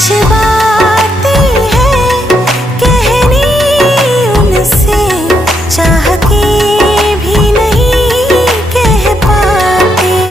奇怪